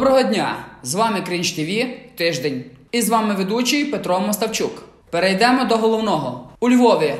Доброго дня! З вами Крінж ТВ тиждень. І з вами ведучий Петро Моставчук. Перейдемо до головного. У Львові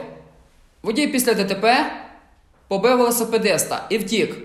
водій після ДТП побив велосипедиста і втік.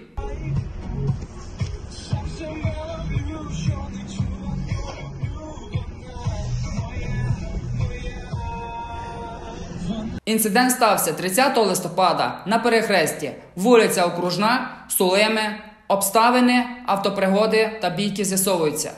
Інцидент стався 30 листопада на перехресті, вулиця Окружна, Сулими, обставини, автопригоди та бійки з'ясовуються.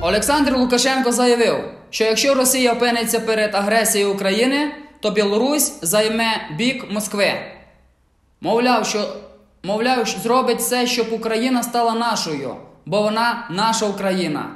Олександр Лукашенко заявив, що якщо Росія опиниться перед агресією України, то Білорусь займе бік Москви. Мовляв, що мовляв, зробить все, щоб Україна стала нашою, бо вона наша Україна,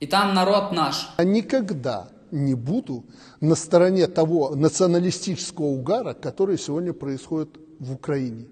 і там народ наш. Никогда не буду на стороне того националистического угара, который сегодня происходит в Украине.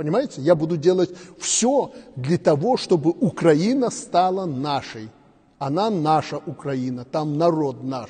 Понимаете? Я буду делать все для того, чтобы Украина стала нашей. Она наша Украина, там народ наш.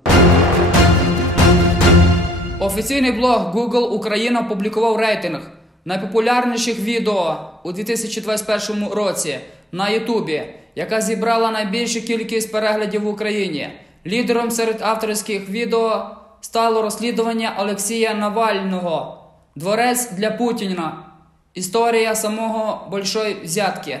Офіційний блог Google Україна опублікував рейтинг найпопулярніших відео у 2021 році на Ютубі, яка зібрала найбільшу кількість переглядів в Україні. Лідером серед авторських відео стало розслідування Олексія Навального, Дворець для Путіна. Історія самого большої взятки.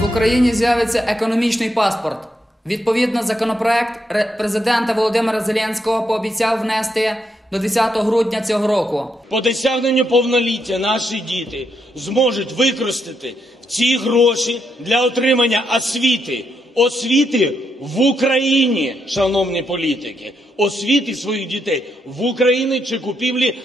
В Україні з'явиться економічний паспорт. Відповідно, законопроект президента Володимира Зеленського пообіцяв внести до 10 грудня цього року. По досягненню повноліття наші діти зможуть використати ці гроші для отримання освіти. Освіти в Україні, шановні політики, освіти своїх дітей в Україні чи купівлі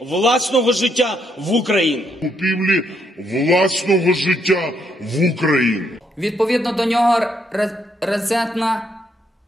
власного життя в Україні. купівлі власного життя в Україні. Відповідно до нього ре- рецентна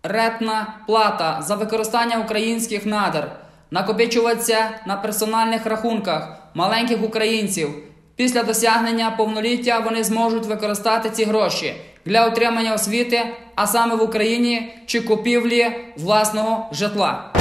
ретна плата за використання українських надр накопичуватися на персональних рахунках маленьких українців. Після досягнення повноліття вони зможуть використати ці гроші для отримання освіти, а саме в Україні чи купівлі власного житла.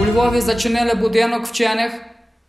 У Львові зачинили будинок вчених,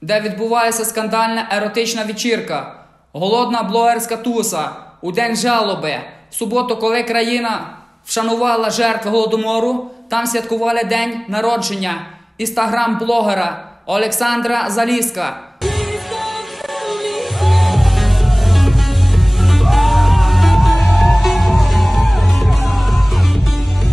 де відбувається скандальна еротична вечірка. Голодна блогерська туса у день жалоби. В суботу, коли країна вшанувала жертв голодомору, там святкували день народження інстаграм-блогера Олександра Заліска.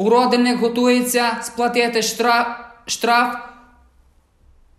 Уродинник готується сплатити штраф, штраф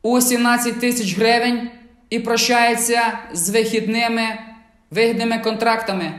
у 17 тисяч гривень і прощається з вихідними вигідними контрактами.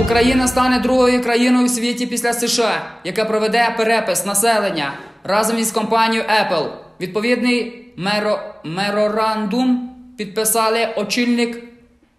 Україна стане другою країною у світі після США, яка проведе перепис населення разом із компанією Apple. Відповідний меро, меморандум підписали очільник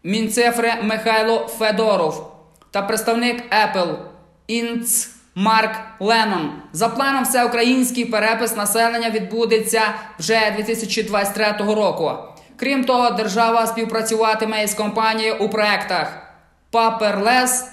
Мінцифри Михайло Федоров та представник Apple Інц Марк Леннон. За планом, всеукраїнський перепис населення відбудеться вже 2023 року. Крім того, держава співпрацюватиме із компанією у проектах Paperless,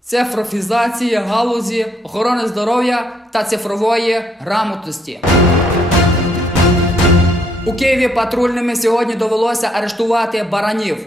цифрофізації галузі охорони здоров'я та цифрової грамотності. У Києві патрульними сьогодні довелося арештувати баранів,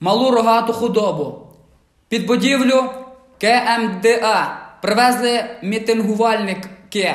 малу рогату худобу. Під будівлю КМДА привезли мітингувальники.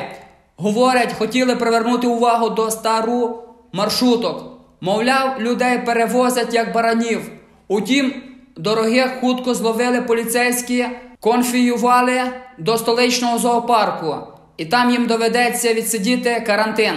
Говорять, хотіли привернути увагу до стару маршруток. Мовляв, людей перевозять як баранів. Утім, дорогих хутко зловили поліцейські, конфіювали до столичного зоопарку, і там їм доведеться відсидіти карантин.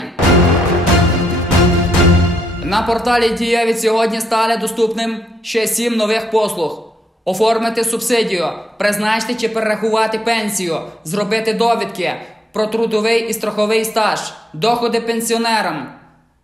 На порталі Дія від сьогодні стали доступним ще сім нових послуг. Оформити субсидію, призначити чи перерахувати пенсію, зробити довідки про трудовий і страховий стаж, доходи пенсіонерам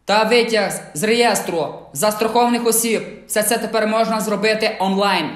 та витяг з реєстру застрахованих осіб. Все це тепер можна зробити онлайн.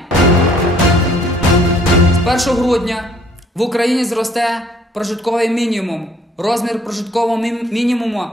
З 1 грудня в Україні зросте прожитковий мінімум. Розмір прожиткового мінімуму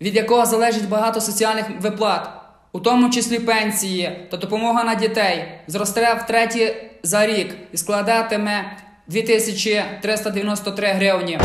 від якого залежить багато соціальних виплат, у тому числі пенсії та допомога на дітей, зросте втретє за рік і складатиме 2393 гривні.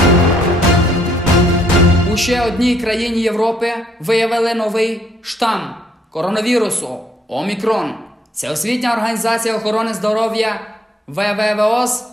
У ще одній країні Європи виявили новий штам коронавірусу Омікрон. Всеосвітня організація охорони здоров'я ВВВОС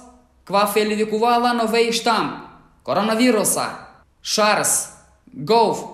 кваліфікувала новий штам коронавіруса SARS CoV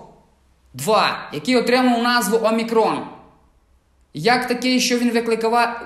2, який отримав назву Омікрон. Як такий, що він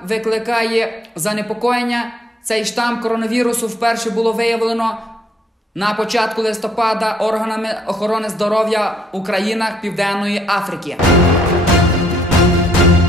викликає занепокоєння, цей штам коронавірусу вперше було виявлено на початку листопада органами охорони здоров'я у країнах Південної Африки.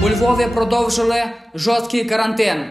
У Львові продовжили жорсткий карантин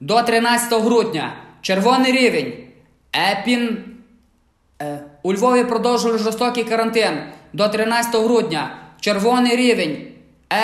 до 13 грудня. Червоний рівень. Епін. Е, у Львові продовжили жорстокий карантин до 13 грудня. Червоний рівень.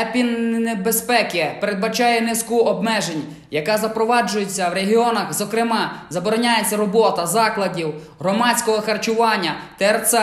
Епінбезпеки передбачає низку обмежень, яка запроваджується в регіонах. Зокрема, забороняється робота закладів, громадського харчування, ТРЦ,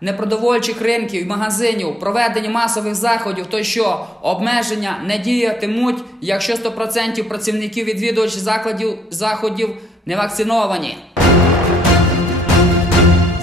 непродовольчих ринків і магазинів, проведення масових заходів тощо обмеження не діятимуть, якщо 100% працівників відвідувачів закладів заходів не вакциновані.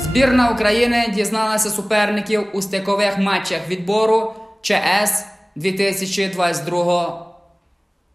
Збірна України дізналася суперників у стикових матчах відбору ЧС 2022.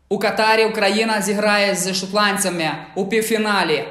У Катарі Україна зіграє з шотландцями у півфіналі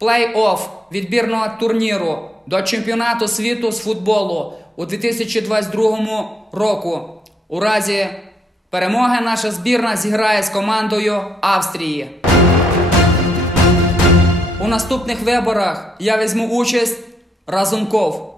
плей-офф відбірного турніру до чемпіонату світу з футболу у 2022 року. У разі перемоги наша збірна зіграє з командою Австрії. У наступних виборах я візьму участь Разумков.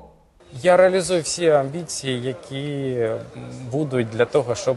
Я реалізую всі амбіції, які будуть для того, щоб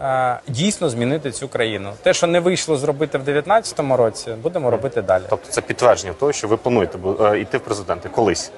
е, дійсно змінити цю країну. Те, що не вийшло зробити в 2019 році, будемо робити далі. Тобто це підтвердження того, що ви плануєте е, йти в президенти колись.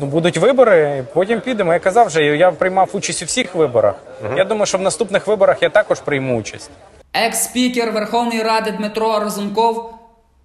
Ну будуть вибори, потім підемо. Я казав вже, я приймав участь у всіх виборах. Я думаю, що в наступних виборах я також прийму участь. Екс-спікер Верховної Ради Дмитро Разумков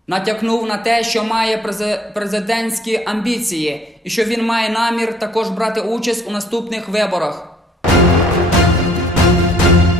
натякнув на те, що має президентські амбіції і що він має намір також брати участь у наступних виборах.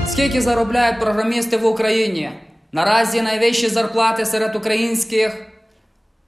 Скільки заробляють програмісти в Україні? Наразі найвищі зарплати серед українських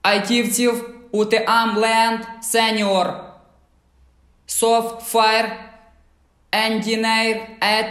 айтівців у Team Land Senior, Softfire, Engineer, Ed,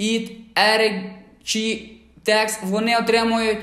It, Eric, чи Tex. Вони отримують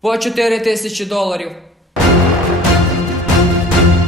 по 4 тисячі доларів.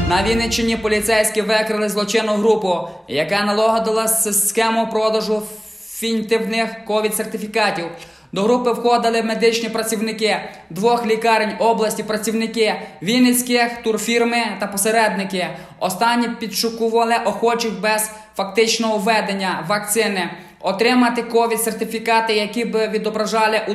На Вінниччині поліцейські викрили злочинну групу, яка налагодила схему продажу фінтивних ковід-сертифікатів. До групи входили медичні працівники двох лікарень області, працівники Вінницьких турфірми та посередники. Останні підшукували охочих без фактичного введення вакцини. Отримати ковід-сертифікати, які б відображали у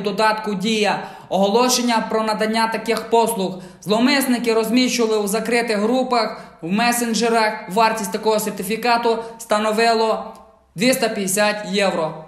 додатку Дія, оголошення про надання таких послуг. Зловмисники розміщували у закритих групах, в месенджерах. Вартість такого сертифікату становило 250 євро.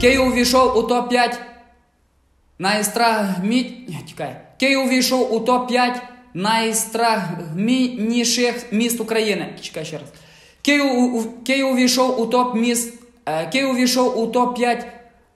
Київ увійшов у топ-5 найстрагмі... Київ увійшов у топ-5 найстрагмініших міст України. Чекай ще раз. Київ, увійшов у топ міст. е, Київ увійшов у топ-5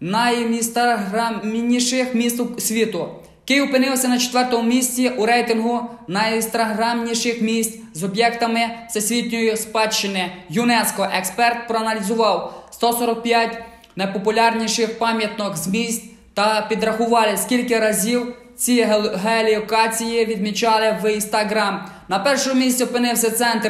найінстаграмніших міст світу. Київ опинився на четвертому місці у рейтингу найінстаграмніших місць з об'єктами всесвітньої спадщини. ЮНЕСКО експерт проаналізував 145 найпопулярніших пам'яток з місць та підрахували, скільки разів ці гел- геолокації відмічали в інстаграм. На першому місці опинився центр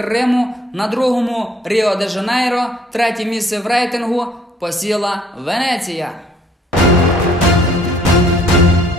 Риму, на другому Ріо де Жанейро, третє місце в рейтингу посіла Венеція.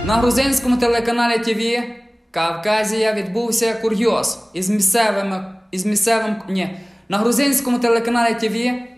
На грузинському телеканалі ТВ Кавказія відбувся курйоз із місцевими із місцевим ні. На грузинському телеканалі ТВ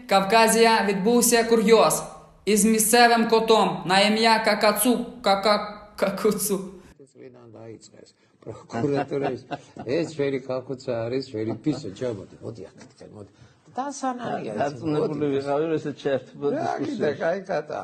Кавказія відбувся курйоз із місцевим котом на ім'я Какацу Кака Какуцу წვიდან დაიწყეს პროკურატურის ეს ჩვენი კაკუცა არის ჩვენი პისო ჯობოდი მოდი აქ მოდი დასანარია დაწუნებული ვიყავი როდესაც რა კაი კატა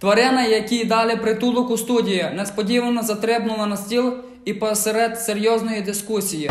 Тварина, якій дали притулок у студії, несподівано затребнула на стіл і посеред серйозної дискусії.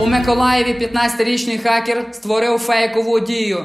У Миколаєві 15-річний хакер створив фейкову дію.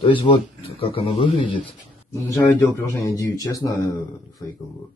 То есть вот как оно выглядит. Сначала я делал приложение Диви, честно, э, фейковую.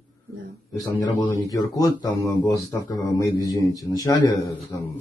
То есть там не работал ни QR-код, там э, была заставка Made with Unity в начале, э, там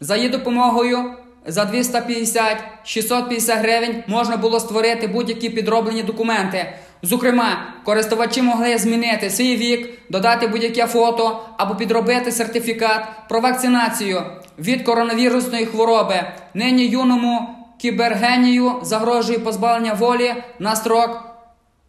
За її допомогою за 250-650 гривень можна було створити будь-які підроблені документи. Зокрема, користувачі могли змінити свій вік, додати будь-яке фото або підробити сертифікат про вакцинацію від коронавірусної хвороби. Нині юному кібергенію загрожує позбавлення волі на строк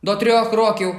до трьох років.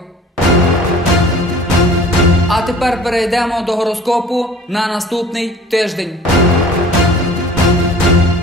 А тепер перейдемо до гороскопу на наступний тиждень.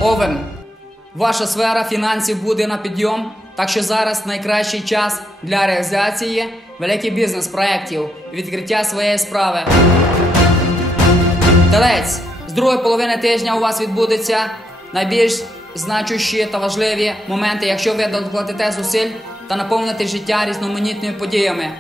Овен. Ваша сфера фінансів буде на підйом, так що зараз найкращий час для реалізації великих бізнес-проєктів відкриття своєї справи. Телець. З другої половини тижня у вас відбудеться найбільш значущі та важливі моменти, якщо ви докладете зусиль та наповните життя різноманітними подіями.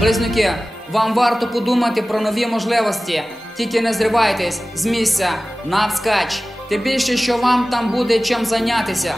Близнюки, вам варто подумати про нові можливості. Тільки не зривайтесь з місця навскач. Тим більше, що вам там буде чим зайнятися.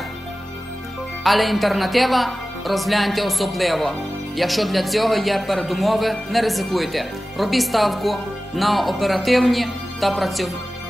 Але альтернатива розгляньте особливо. Якщо для цього є передумови, не ризикуйте. Робіть ставку на оперативні та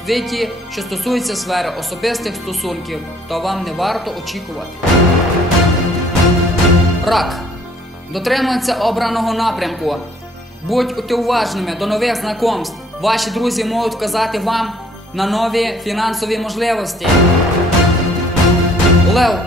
працьовиті, що стосуються сфери особистих стосунків, то вам не варто очікувати. Рак. Дотримуйтеся обраного напрямку. Будьте уважними до нових знакомств. Ваші друзі можуть вказати вам на нові фінансові можливості. Лев,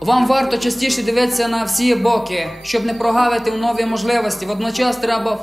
вам варто частіше дивитися на всі боки, щоб не прогавити нові можливості. Водночас треба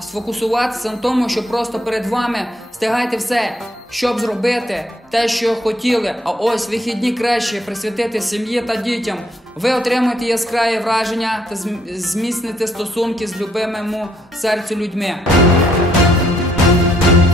сфокусуватися на тому, що просто перед вами встигайте все, щоб зробити те, що хотіли. А ось вихідні краще присвятити сім'ї та дітям. Ви отримаєте яскраві враження та зміцните стосунки з любимими серцю людьми.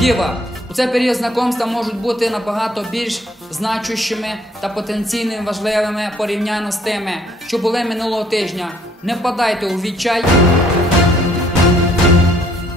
Діва. У цей період знакомства можуть бути набагато більш значущими та потенційно важливими порівняно з тими, що були минулого тижня. Не впадайте у відчай.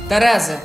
Терези.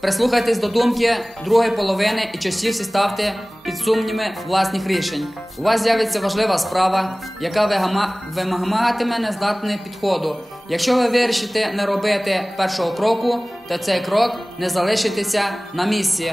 Прислухайтесь до думки другої половини і частіше ставте під сумніви власних рішень. У вас з'явиться важлива справа, яка вимагатиме нездатне підходу. Якщо ви вирішите не робити першого кроку, то цей крок не залишитися на місці.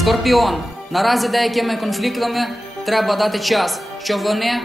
Скорпіон. Наразі деякими конфліктами треба дати час, щоб вони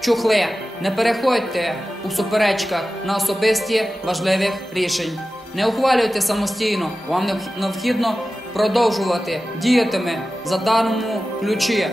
вчухли. Не переходьте у суперечках на особисті важливих рішень. Не ухвалюйте самостійно, вам необхідно продовжувати діятиме за даному ключі.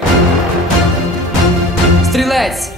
Стрілець.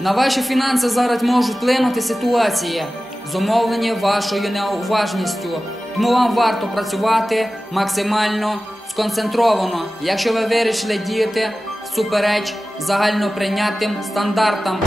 На ваші фінанси зараз можуть вплинути ситуації, зумовлені вашою неуважністю. Тому вам варто працювати максимально сконцентровано, якщо ви вирішили діяти всупереч загальноприйнятим стандартам.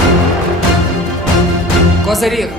Козиріг.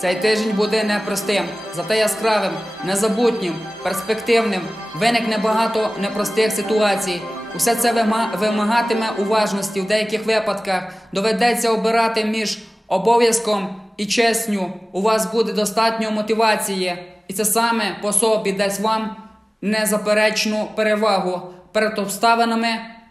Цей тиждень буде непростим, зате яскравим, незабутнім, перспективним. Виникне багато непростих ситуацій. Усе це вимагатиме уважності в деяких випадках. Доведеться обирати між обов'язком і чесню. У вас буде достатньо мотивації, і це саме по собі дасть вам незаперечну перевагу перед обставинами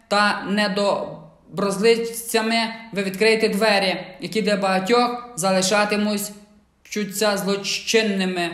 та недоброзливцями ви відкриєте двері, які для багатьох залишатимуть чуться злочинними.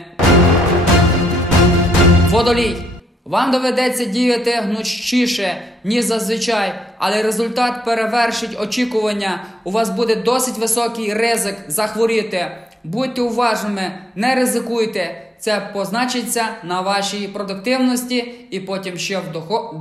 Водолій. Вам доведеться діяти гнуччіше, ніж зазвичай, але результат перевершить очікування. У вас буде досить високий ризик захворіти. Будьте уважними, не ризикуйте. Це позначиться на вашій продуктивності і потім ще в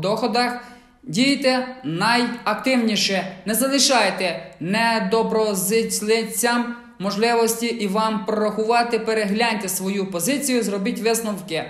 доходах. Дійте найактивніше, не залишайте недоброзичливцям можливості і вам прорахувати, перегляньте свою позицію, зробіть висновки.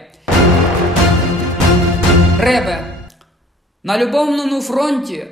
Ребе. На любовному фронті.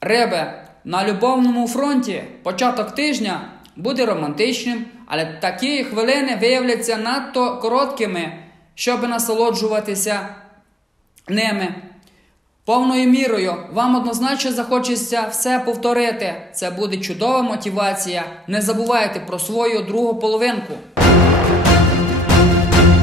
Ребе. На любовному фронті початок тижня буде романтичним, але такі хвилини виявляться надто короткими, щоб насолоджуватися ними. Повною мірою вам однозначно захочеться все повторити. Це буде чудова мотивація. Не забувайте про свою другу половинку.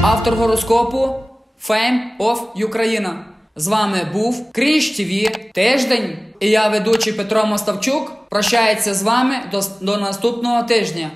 Автор гороскопу Fame of Ukraine. З вами був Кріш ТВ тиждень. І я, ведучий Петро Моставчук, прощається з вами до, до наступного тижня.